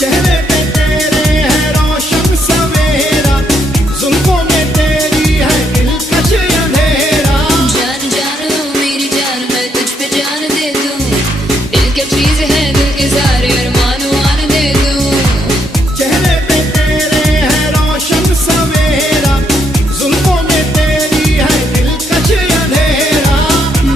Yeah.